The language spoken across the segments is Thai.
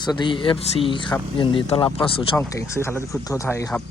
สวัสดี FC ครับ ยินดีต้อนรับเข้าสู่ช่องเก่งซื้อคันรถคุณทั่วไทยครับ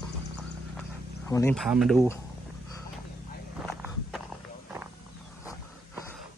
วันนี้พามาดู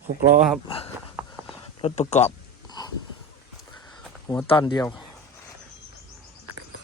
หกล้อครับ รถประกอบ หัวต้นเดียว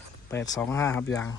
825ครับยาง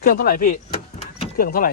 เครื่องเท่าไหร่พี่ เครื่องเท่าไหร่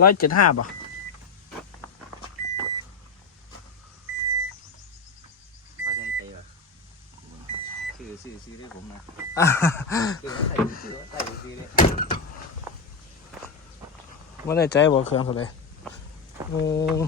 ร้อยเจ็ดห้าป่ะ ป้าแดงใจเหรอ ซื้อซื้อซื้อได้ผมนะซื้อมาใส่ซื้อมาใส่ซื้อได้ไม่ได้ใจบอกเครื่องเท่าไหร่อืม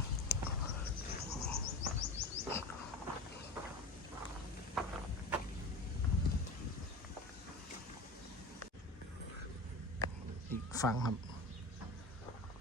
อีกฝั่งครับ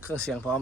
เครื่องเสียงพร้อม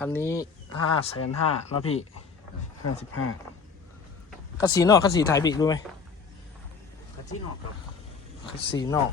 คันนี้ห้าแสนห้าแล้วพี่ห้าสิบห้าคันสีนอกคันสีไทยพี่รู้ไหมกระชินออกครับสีนอก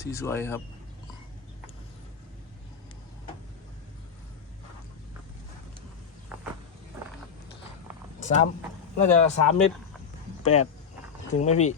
สีสวยครับสามน่าจะสามเมตรแปดถึงไหมพี่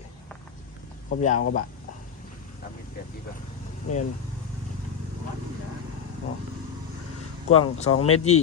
ความยาวกระบะสามเมตรแปดสิบอะเมนอ๋อ กว้างสองเมตรยี่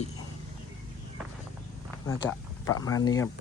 น่าจะประมาณนี้ครับ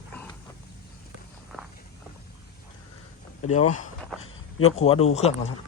เดี๋ยวยกหัวดูเครื่องก่อนครับ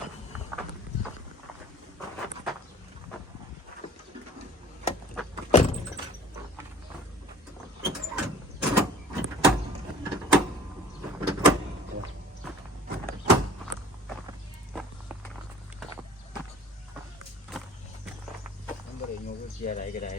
มันบริโย ก็เกียร์อะไรก็ได้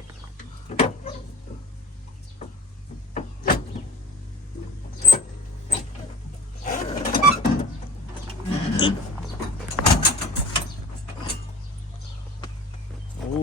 โอ้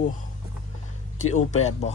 จีโอแปดบ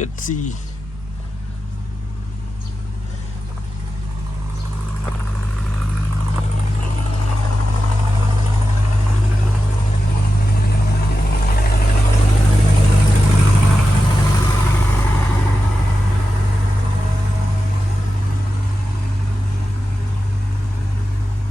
เจ็ดสี่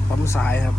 ปั๊มสายครับ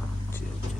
โอเคโอเค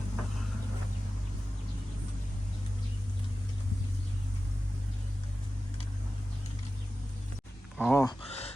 อ๋อ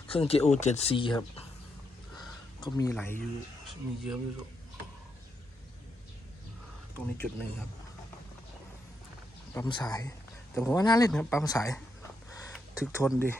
เครื่อง JO 7 c ครับ ก็มีไหลอยู่ มีเยอะอยู่ตรงนี้จุดหนึ่งครับ ปั๊มสาย แต่ผมว่าน่าเล่นครับ ปั๊มสาย ถึกทนดี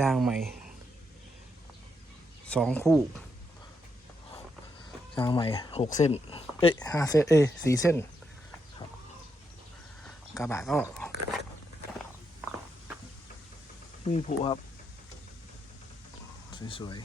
ยางใหม่ สองคู่ ยางใหม่หกเส้น เอ้ยห้าเส้น เอ้ยสี่เส้นกระบะก็มีผูครับ สวย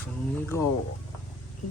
ฝั่งนี้ก็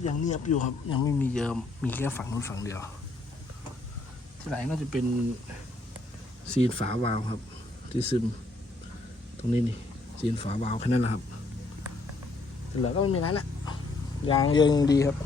ยังเงียบอยู่ครับ ยังไม่มีเยิมมีแค่ฝั่งนู้นฝั่งเดียวที่ไหนน่าจะเป็น ซีนฝาวาล์วครับ ที่ซึม ตรงนี้นี่ซีนฝาวาล์วแค่นั้นแหละครับเหลือก็ไม่มีอะไรละยางเยอะยังดีครับ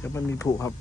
จะไม่มีผุครับ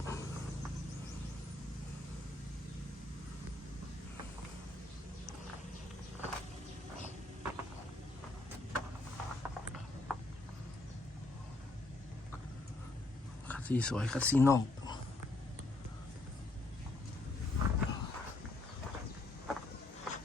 คัสซีสวยคัสซีนอก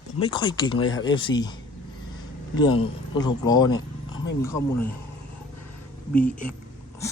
ผม ไม่ค่อยเก่งเลยครับ FC เรื่องรถหกล้อเนี่ย ไม่มีข้อมูลเลย BX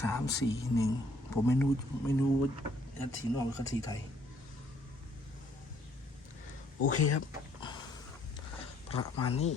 สามสี่หนึ่งผมไม่รู้ไม่รู้ว่าคันสีนอกหรือคันสีไทย โอเคครับ ประมาณนี้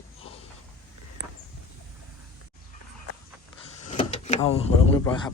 เอาหัวลงเรียบร้อยครับ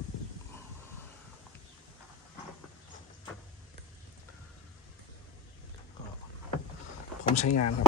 มใช้งานครับ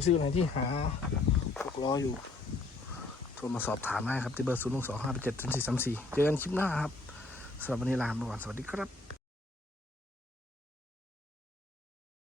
FC ไหนที่หาหกล้ออยู่โทรมาสอบถามได้ครับที่เบอร์0 2 5 7 4 3 4เจอกันคลิปหน้าครับสำหรับวันนี้ลาไปก่อนสวัสดีครับ